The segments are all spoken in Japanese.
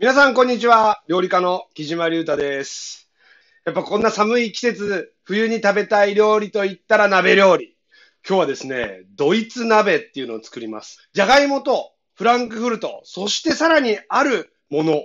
皆さん、こんにちは。料理家の木島隆太です。やっぱこんな寒い季節、冬に食べたい料理と言ったら鍋料理。今日はですね、ドイツ鍋っていうのを作ります。じゃがいもとフランクフルト、そしてさらにあるもの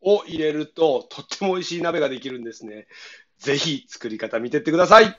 を入れると、とっても美味しい鍋ができるんですね。ぜひ作り方見てってください。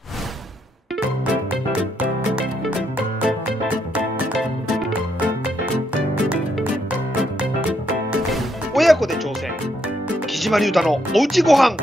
島隆太のおうちご飯。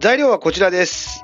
材料はこちらです。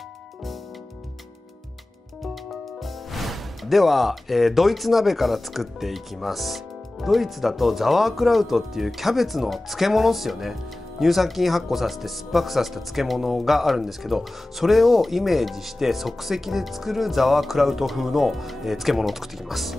では、えードイツ鍋から作っていきますドイツだとザワークラウトっていうキャベツの漬物っすよね乳酸菌発酵させて酸っぱくさせた漬物があるんですけどそれをイメージして即席で作るザワークラウト風の、えー漬物を作っていきます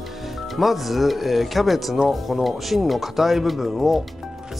まず、えーキャベツのこの芯の硬い部分を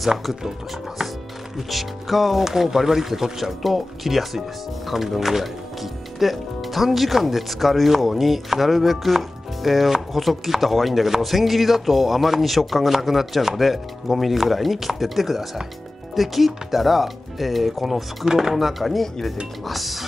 ザクッと落とします。内側をこうバリバリって取っちゃうと切りやすいです。半分ぐらい切って短時間で浸かるようになるべく、えー細く切った方がいいんだけど千切りだとあまりに食感がなくなっちゃうので 5mm ぐらいに切ってってください。で切ったら、えーこの袋の中に入れていきます、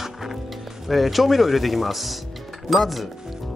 えー調味料を入れていきます。まず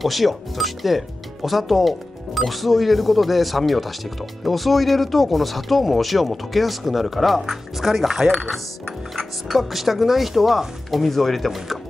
お塩。そしてお砂糖。お酢を入れることで酸味を足していくと。お酢を入れるとこの砂糖もお塩も溶けやすくなるから浸かりが早いです。酸っぱくしたくない人はお水を入れてもいいかも。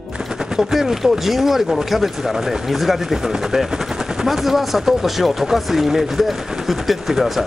溶けるとじんわりこのキャベツからね水が出てくるのでまずは砂糖と塩を溶かすイメージで振ってってください。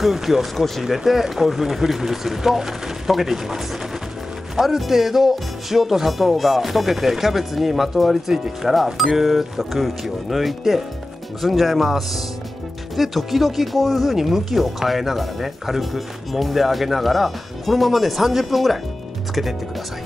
空気を少し入れてこういう風にフリフリすると溶けていきます。ある程度塩と砂糖が溶けてキャベツにまとわりついてきたらぎゅーっと空気を抜いて結んじゃいます。で時々こういう風に向きを変えながらね軽く揉んであげながらこのままね30分ぐらいつけてってください。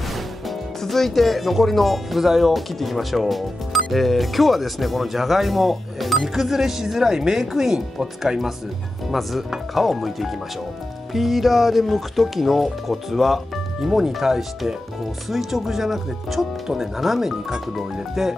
続いて残りの具材を切っていきましょう、えー今日はですねこのじゃがいも、えー煮崩れしづらいメークインを使います。まず皮を剥いていきましょう。ピーラーで剥く時のコツは芋に対してこう垂直じゃなくてちょっとね斜めに角度を入れて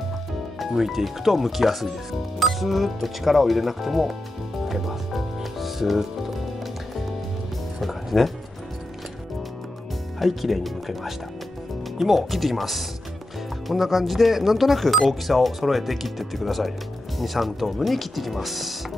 剥いていくと剥きやすいです。スーッと力を入れなくても剥けます。スーッと。そういう感じね。はい綺麗に剥けました。芋を切っていきます。こんな感じでなんとなく大きさを揃えて切っていってください。23等分に切っていきます。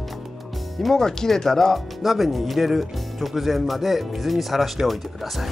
芋が切れたら鍋に入れる直前まで水にさらしておいてください。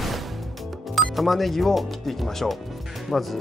玉ねぎを切っていきましょう。まず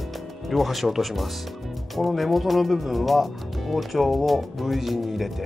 両端を落とします。この根元の部分は包丁を V 字に入れて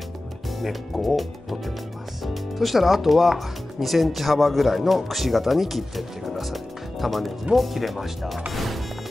根っこを取っておきます。そしたらあとは2センチ幅ぐらいのくし形に切っていってください。玉ねぎも切れました。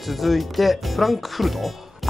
続いてフランクフルト。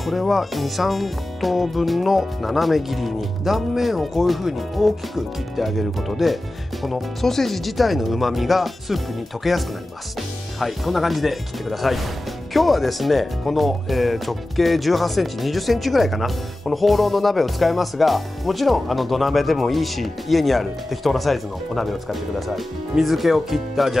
これは23等分の斜め切りに。断面をこういう風に大きく切ってあげることでこのソーセージ自体の旨味がスープに溶けやすくなります。はいこんな感じで切ってください。今日はですねこの、え直径1 8センチ2 0センチぐらいかなこの放浪の鍋を使いますがもちろんあの土鍋でもいいし家にある適当なサイズのお鍋を使ってください。水気を切ったじ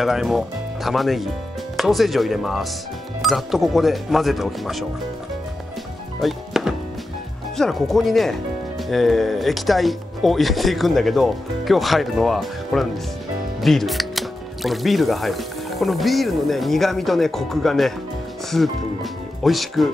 ゃがいも玉ねぎソーセージを入れます。ざっとここで混ぜておきましょう。はい。そしたらここにね、えー液体を入れていくんだけど今日入るのはこれなんです。ビール。このビールが入る。このビールのね苦味とねコクがねスープに美味しく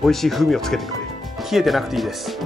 美味しい風味をつけてくれ。る冷えてなくていいです。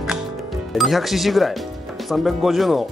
200cc ぐらい。350の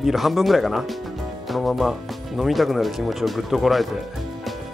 ビール半分ぐらいかな。このまま飲みたくなる気持ちをぐっとこらえて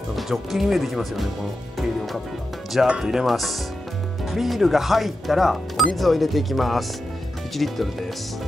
なんかジョッキに見えてきますよねこの計量カップが。ジャーッと入れます。ビールが入ったらお水を入れていきます。1リットルです。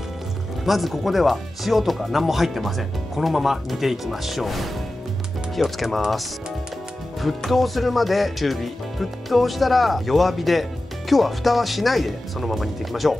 まずここでは塩とか何も入ってません。このまま煮ていきましょう。火をつけます沸騰するまで中火。沸騰したら弱火で。今日は蓋はしないでそのまま煮ていきましょ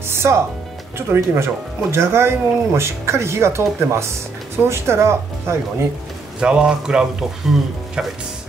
う。さあちょっと見てみましょう。もうじゃがいもにもしっかり火が通ってます。そうしたら最後にザワークラウト風キャベツ。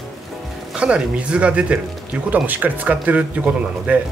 かなり水が出てるっていうことはもうしっかり使ってるっていうことなので。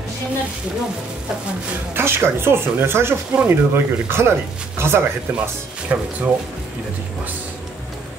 確かにそうですよね。最初袋に入れた時よりかなり傘が減ってます。キャベツを入れていきます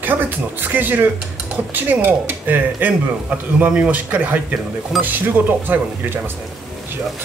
キャベツの漬け汁こっちにも、えー塩分あとうまみもしっかり入ってるのでこの汁ごと最後に入れちゃいますね。じゃっと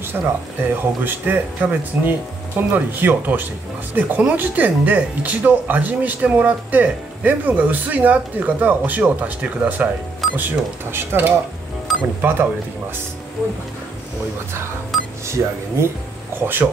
そしたら、えーほぐしてキャベツにほんのり火を通していきます。でこの時点で一度味見してもらって塩分が薄いなっていう方はお塩を足してください。お塩を足したらここにバターを入れていきます。追いバター。仕上げに胡椒。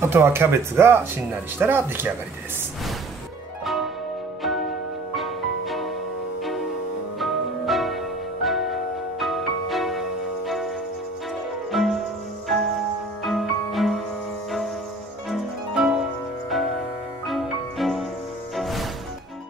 あとはキャベツがしんなりしたら出来上がりです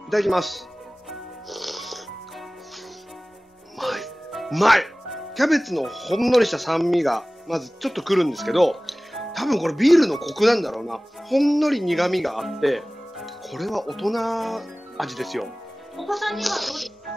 いただきます。うまい。うまいキャベツのほんのりした酸味が、まずちょっとくるんですけど、多分これビールのコクなんだろうな。ほんのり苦味があって、これは大人味ですよ。お子さんにはどうですか？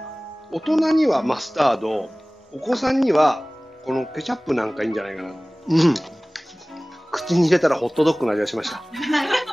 大人にはマスタード、お子さんにはこのケチャップなんかいいんじゃないかな。うん。口に入れたらホットドッグの味がしました。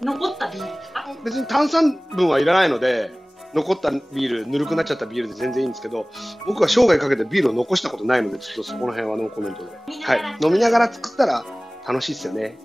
残ったビールですか？別に炭酸分はいらないので残ったビールぬるくなっちゃったビールで全然いいんですけど僕は生涯かけてビールを残したことないのでちょっとそこの辺はノーコメントで、はい、飲みながら作ったら。楽しいですよね